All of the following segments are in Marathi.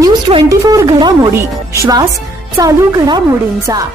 न्यूज ट्वेंटी फोर घडामोडी. श्वास चालू घडामोडींचा.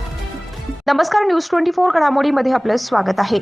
नमस्कार न्यूज ट्वेंटी फोर घडामोडीमध्ये आपलं स्वागत आहे.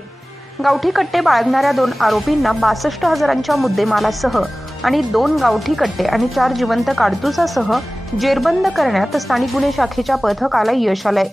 गावठी कट्टे बाळगणाऱ्या दोन आरोपींना बासष्ट हजारांच्या मुद्देमालासह आणि दोन गावठी कट्टे आणि चार जिवंत काडतुसासह जेरबंद करण्यात स्थानिक गुन्हे शाखेच्या पथकाला यश आलंय.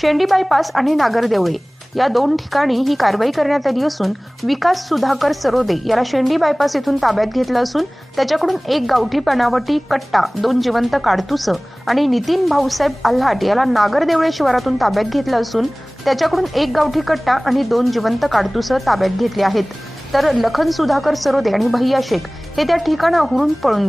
शेंडी बायपास आणि नागरदेवळे. या दोन ठिकाणी ही कारवाई करण्यात आली असून विकास सुधाकर सरोदे याला शेंडी बायपास येथून ताब्यात घेतलं असून त्याच्याकडून एक गावठी बनावटी कट्टा दोन जिवंत काडतुसं आणि नितीन भाऊसाहेब आल्हाट याला नागरदेवळे शिवारातून ताब्यात घेतलं असून त्याच्याकडून एक गावठी कट्टा आणि दोन जिवंत काडतुसं ताब्यात घेतले आहेत. तर लखन सुधाकर सरोदे आणि भैया शेख हे त्या ठिकाणाहून पळून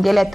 गेल्यात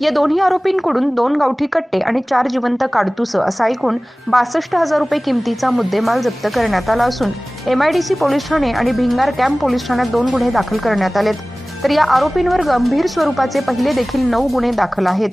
या दोन्ही आरोपींकडून दोन गावठी कट्टे आणि चार जिवंत काडतुसं असा ऐकून बासष्ट हजार रुपये किमतीचा मुद्देमाल जप्त करण्यात आला असून एमआयडीसी पोलीस ठाणे आणि भिंगार कॅम्प पोलीस ठाण्यात दोन गुन्हे दाखल करण्यात आलेत. तर या आरोपींवर गंभीर स्वरूपाचे पहिले देखील नऊ गुन्हे दाखल आहेत.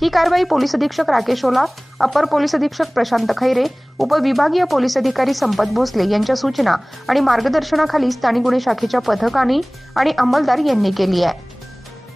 ही कारवाई पोलीस अधीक्षक राकेश ओला अपर पोलीस अधीक्षक प्रशांत खैरे उपविभागीय पोलीस अधिकारी संपत भोसले यांच्या सूचना आणि मार्गदर्शनाखाली स्थानिक गुन्हे शाखेच्या पथकाने आणि अंमलदार यांनी केली आहे.